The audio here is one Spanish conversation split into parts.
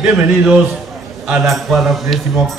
Bienvenidos a la 45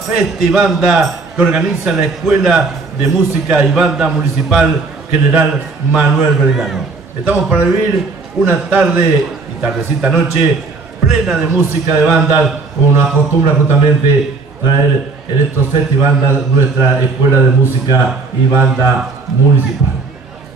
Festivanda que organiza la Escuela de Música y Banda Municipal General Manuel Belgrano. Estamos para vivir una tarde y tardecita noche plena de música de bandas, como nos acostumbra justamente traer en estos festivales nuestra Escuela de Música y Banda Municipal.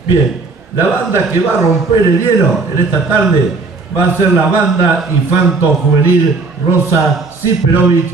Bien, la banda que va a romper el hielo en esta tarde va a ser la banda Infanto Juvenil Rosa Ciperovic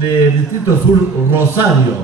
de Distrito Sur Rosario.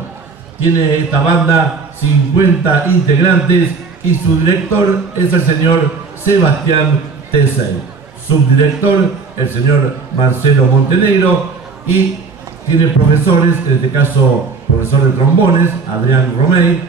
Tiene esta banda 50 integrantes y su director es el señor Sebastián Tesey. Subdirector, el señor Marcelo Montenegro y tiene profesores, en este caso profesor de trombones, Adrián Romey,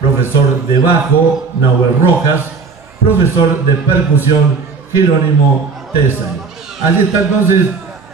profesor de bajo, Nahuel Rojas, profesor de percusión, Jerónimo Allí está entonces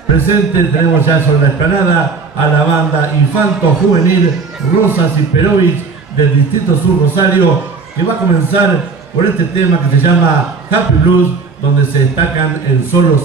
presente, tenemos ya sobre la esplanada a la banda Infanto Juvenil Rosa Ciperovich del Distrito Sur Rosario, que va a comenzar por este tema que se llama Happy Blues, donde se destacan en solos,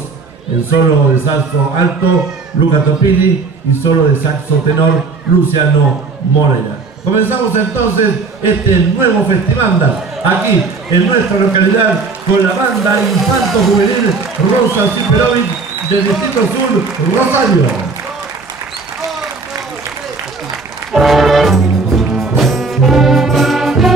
en solo de saxo alto Luca Topini y solo de saxo tenor Luciano Moreira. Comenzamos entonces este nuevo festival aquí en nuestra localidad con la banda Infanto Juvenil Rosa Ciperovic del Distrito Sur Rosario.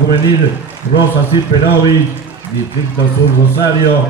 Juvenil Rosa Ciperovic, Distrito Sur Rosario,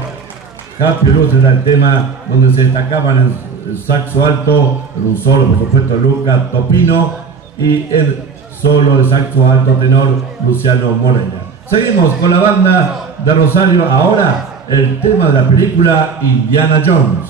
Happy Luz era el tema donde se destacaban el saxo alto, en un solo, por supuesto, Lucas Topino y el solo de saxo alto tenor Luciano Morena. Seguimos con la banda de Rosario, ahora el tema de la película Indiana Jones.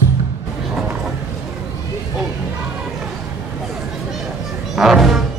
Ah.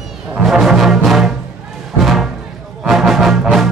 Thank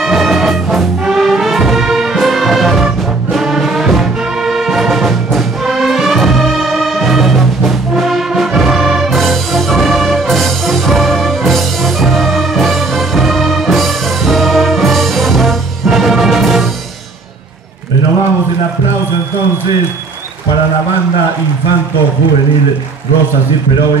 juvenil Rosa Zipperoy,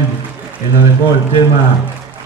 que nos dejó el tema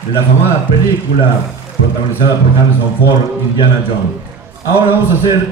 de la famada película protagonizada por Harrison Ford, Indiana Jones. Ahora vamos a hacer,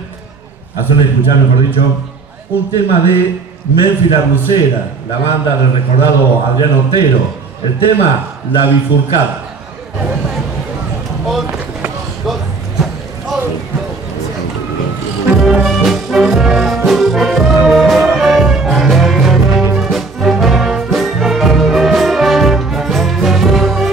hacerle escuchar mejor dicho, un tema de Memphis La Lucera, la banda del recordado Adriano Otero. El tema La Bifurcada.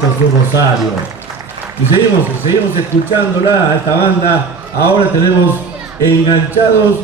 Distrito Sur Rosario. Y seguimos, seguimos escuchándola a esta banda. Ahora tenemos enganchados,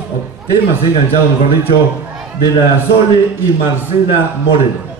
temas enganchados, mejor dicho, de la Sole y Marcela Moreno.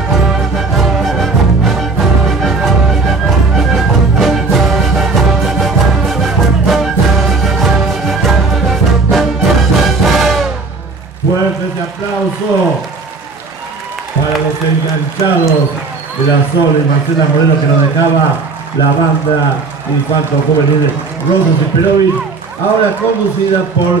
Enganchados de la Sol y Marcela Moreno que nos dejaba la banda Infanto Juvenil Rosas Esperovic, ahora conducida por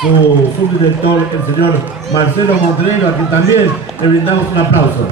su subdirector, el señor Marcelo Montenegro, a quien también le brindamos un aplauso.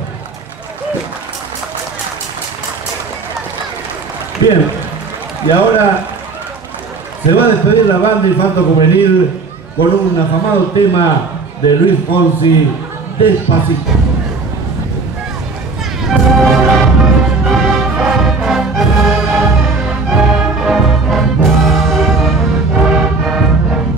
Bien, y ahora se va a despedir la banda Infanto Juvenil con un afamado tema de Luis Fonsi, Despacito.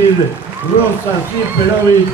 Rosa Ciperovic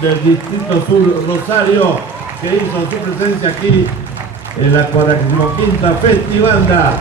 del Distrito Sur Rosario, que hizo su presencia aquí en la 45 Festivanda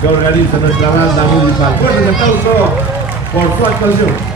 que organiza nuestra banda municipal. Fuerte aplauso por su actuación.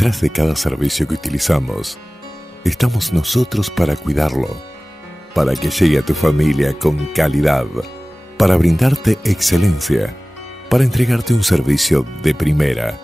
Detrás de cada servicio que utilizamos, estamos nosotros para cuidarlo, para que llegue a tu familia con calidad, para brindarte excelencia, para entregarte un servicio de primera,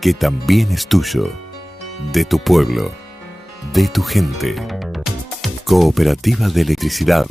que también es tuyo, de tu pueblo, de tu gente. Cooperativa de Electricidad,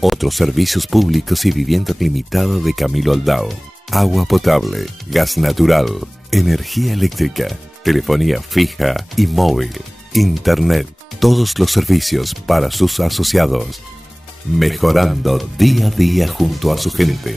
otros servicios públicos y vivienda limitada de Camilo Aldao, agua potable, gas natural, energía eléctrica telefonía fija y móvil, internet, todos los servicios para sus asociados, mejorando día a día junto a su gente.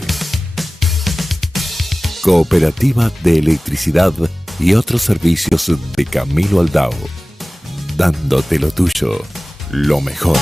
Cooperativa de Electricidad y otros servicios de Camilo Aldao, dándote lo tuyo, lo mejor.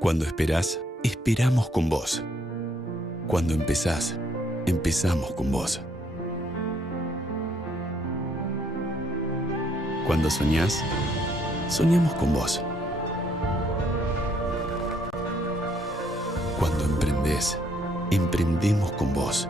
Cuando esperás, esperamos con vos. Cuando empezás, empezamos con vos. Cuando soñás, soñamos con vos. Cuando emprendés, emprendemos con vos.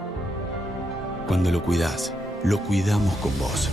Cuando lo cuidás, lo cuidamos con vos.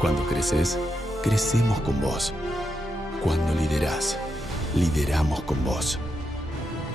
Cuando creces, crecemos con vos. Cuando liderás, lideramos con vos.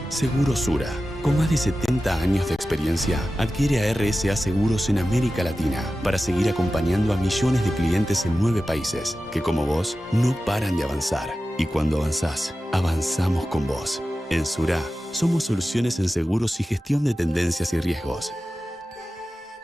Seguro Sura, con más de 70 años de experiencia, adquiere a RSA Seguros en América Latina para seguir acompañando a millones de clientes en nueve países que, como vos, no paran de avanzar. Y cuando avanzás, avanzamos con vos. En Sura, somos soluciones en seguros y gestión de tendencias y riesgos.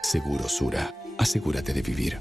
Seguro Sura, asegúrate de vivir.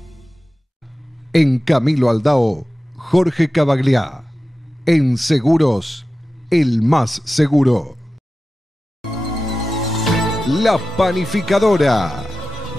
En Camilo Aldao, Jorge Cavagliá. En Seguros, el más seguro. La Panificadora.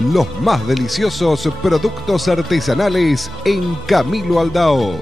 Los más deliciosos productos artesanales en Camilo Aldao.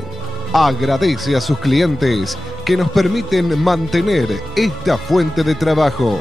Agradece a sus clientes que nos permiten mantener esta fuente de trabajo.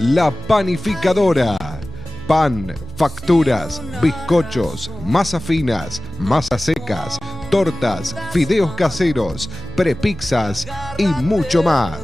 La Panificadora. Pan, facturas, bizcochos, masa finas, masas secas, tortas, fideos caseros, prepizzas y mucho más.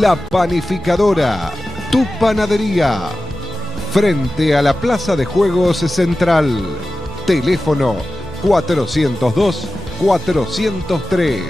La Panificadora, tu panadería. Frente a la Plaza de Juegos Central. Teléfono 402-403.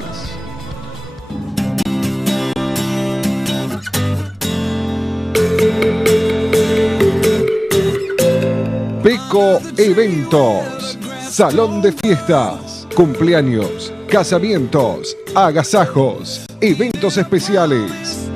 Peco Eventos. Salón de fiestas, cumpleaños, casamientos, agasajos, eventos especiales.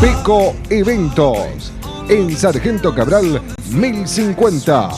Peco Eventos. En Sargento Cabral 1050.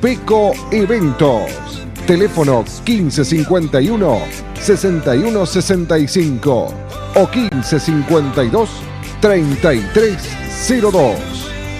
Peco Eventos. Teléfono 1551 6165 o 1552 3302.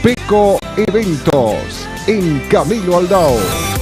Peco Eventos en Camilo Aldao.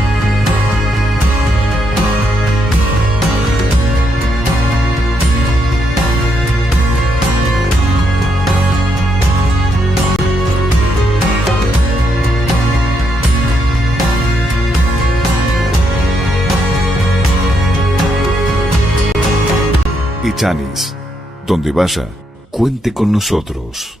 Donde vaya, cuente con nosotros.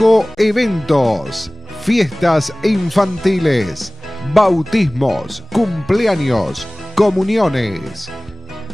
5 eventos, fiestas infantiles, bautismos, cumpleaños, comuniones.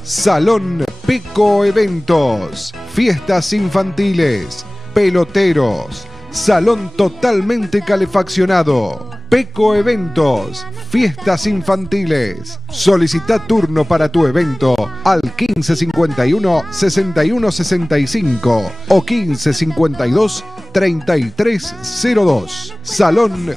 Salón Pico Eventos, fiestas infantiles, peloteros, salón totalmente calefaccionado. Peco Eventos, fiestas infantiles. Solicita turno para tu evento al 1551 6165 o 1552 3302. Salón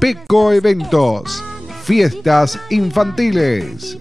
Peco Eventos, fiestas infantiles.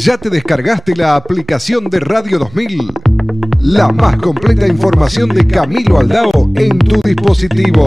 ¿Ya te descargaste la aplicación de Radio 2000? La más completa información de Camilo Aldao en tu dispositivo.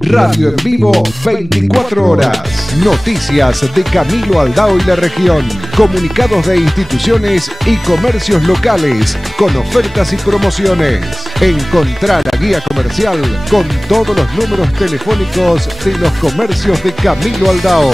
Radio en vivo 24 horas. Noticias de Camilo Aldao y la región. Comunicados de instituciones y comercios locales con ofertas y promociones. Encontrar la guía comercial con todos los números telefónicos de los comercios de Camilo Aldao.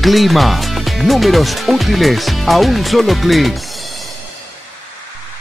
Clima. Números útiles a un solo clic.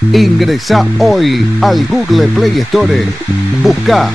Ingresa hoy al Google Play Store, busca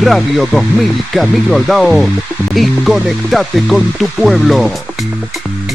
Radio 2000 Camilo Aldao y conectate con tu pueblo.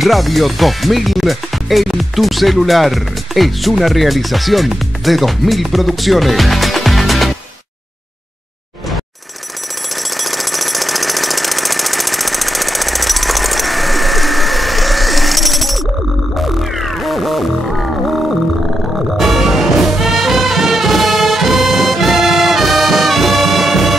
Radio 2000 en tu celular es una realización de 2000 Producciones.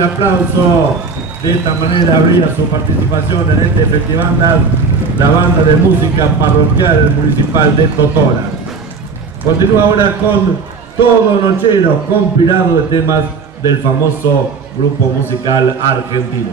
Aplauso De esta manera abría su participación en este festival la banda de música parroquial municipal de Totora. Continúa ahora con Todo Nochero, compilado de temas del famoso grupo musical argentino.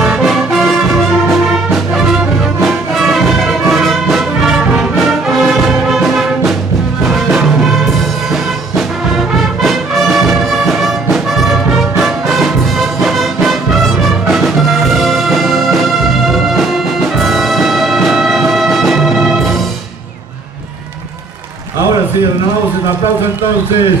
Sí, renovamos el aplauso entonces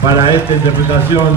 para esta interpretación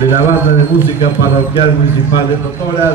de la banda de música parroquial municipal de Totoras,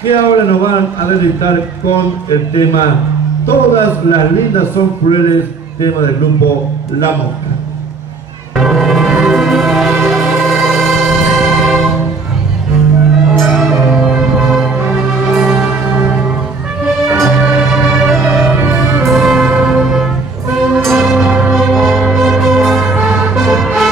que ahora nos van a deleitar con el tema Todas las lindas son crueles, tema del grupo La Mosca.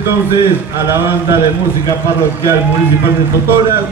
Entonces a la banda de música parroquial municipal de Totoras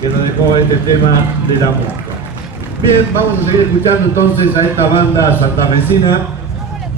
que nos dejó este tema de la música. Bien, vamos a seguir escuchando entonces a esta banda santafesina.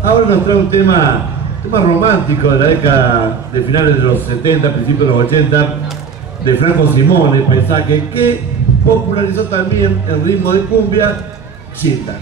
Ahora nos trae un tema, tema romántico de la década de finales de los 70, principios de los 80, de Franco Simone, paisaje, que popularizó también el ritmo de cumbia chita.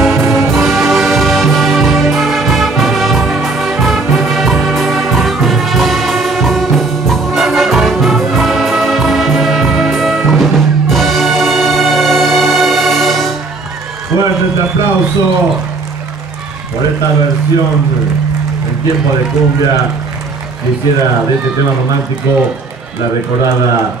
De este tema romántico la recordada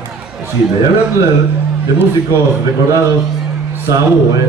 Gilda. Y hablando de, de músicos recordados, Saúl, eh,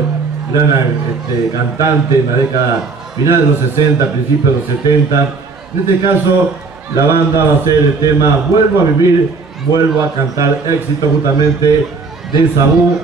gran este, cantante en la década final de los 60, principios de los 70. En este caso, la banda va a ser el tema Vuelvo a vivir, vuelvo a cantar éxito justamente de Saúl,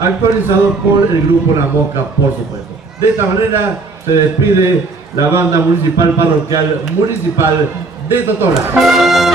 actualizado por el grupo La Mosca, por supuesto. De esta manera se despide la banda municipal parroquial municipal de Totora. Y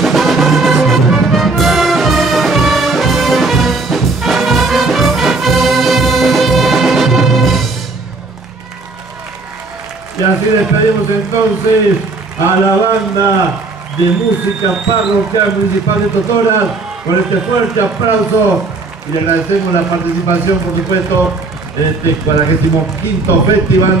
entonces a la banda de música parroquial municipal de Totora con este fuerte aplauso y le agradecemos la participación, por supuesto, en este 45 Festival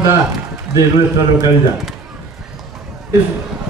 de nuestra localidad.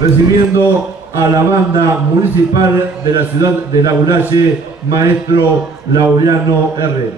Recibiendo a la banda municipal de la ciudad de Lauralle, maestro Laureano Herrera.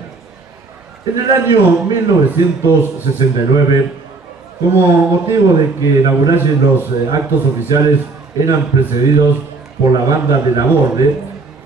En el año 1969, como motivo de que Lauralle los eh, actos oficiales eran precedidos por la banda de la Borde,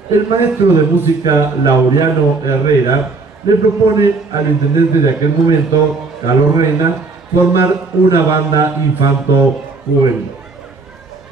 el maestro de música Laureano Herrera le propone al intendente de aquel momento, Carlos Reina, formar una banda infanto-juvenil.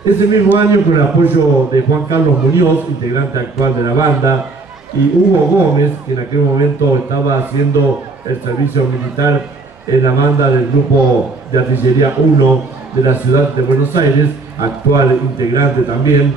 Ese mismo año, con el apoyo de Juan Carlos Muñoz, integrante actual de la banda, y Hugo Gómez, que en aquel momento estaba haciendo el servicio militar en la banda del grupo de artillería 1 de la ciudad de Buenos Aires, actual integrante también,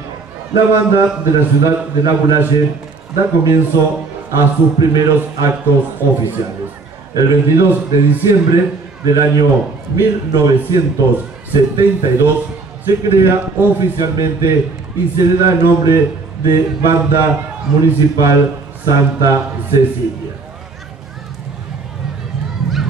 la banda de la ciudad de Lauralle da comienzo a sus primeros actos oficiales. El 22 de diciembre del año 1972 se crea oficialmente y se le da el nombre de Banda Municipal Santa Cecilia.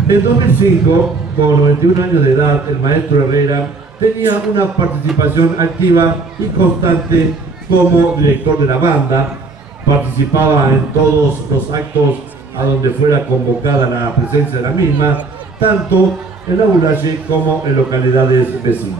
En 2005, con 91 años de edad, el maestro Herrera tenía una participación activa y constante como director de la banda, participaba en todos los actos a donde fuera convocada la presencia de la misma, tanto en la Bulache como en localidades vecinas.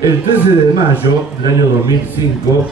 El 13 de mayo del año 2005,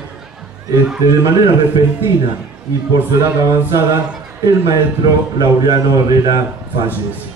este, de manera repentina y por su edad avanzada, el maestro Laureano Herrera fallece.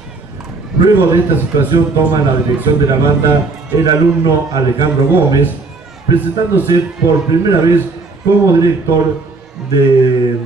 Luego de esta situación toma la dirección de la banda el alumno Alejandro Gómez, presentándose por primera vez como director del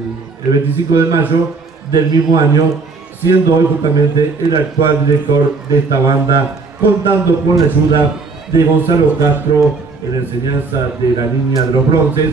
25 de mayo del mismo año, siendo hoy justamente el actual director de esta banda, contando con la ayuda de Gonzalo Castro en la enseñanza de la línea de los bronces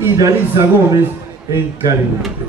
y Larisa Gómez en clarinetes.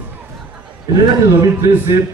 En el año 2013,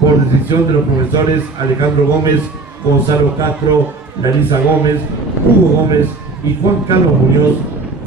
por decisión de los profesores Alejandro Gómez, Gonzalo Castro, Larisa Gómez, Hugo Gómez y Juan Carlos Muñoz,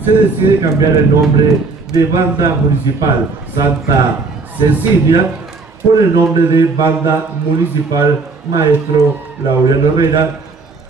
se decide cambiar el nombre de Banda Municipal Santa Cecilia por el nombre de Banda Municipal Maestro Laureano Herrera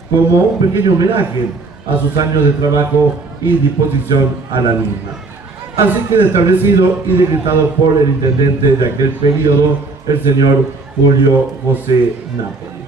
como un pequeño homenaje a sus años de trabajo y disposición a la misma. Así queda establecido y decretado por el intendente de aquel periodo, el señor Julio José Napoli.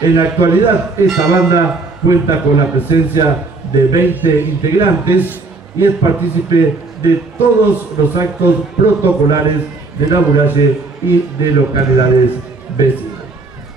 En la actualidad, esta banda cuenta con la presencia de 20 integrantes y es partícipe de todos los actos protocolares de la Muralle y de localidades vecinas.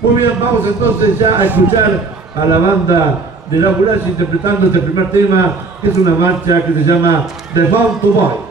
Muy bien, vamos entonces ya a escuchar a la banda de la Muralle interpretando este primer tema, que es una marcha que se llama The Bound to Boy.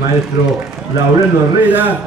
Maestro Laureano Herrera,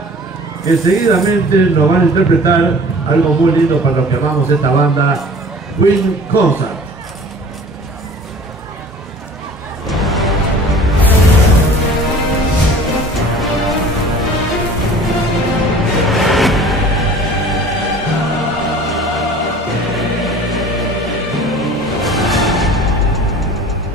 que seguidamente nos van a interpretar algo muy lindo para los que amamos esta banda, Queen Concert.